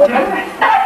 Jenna.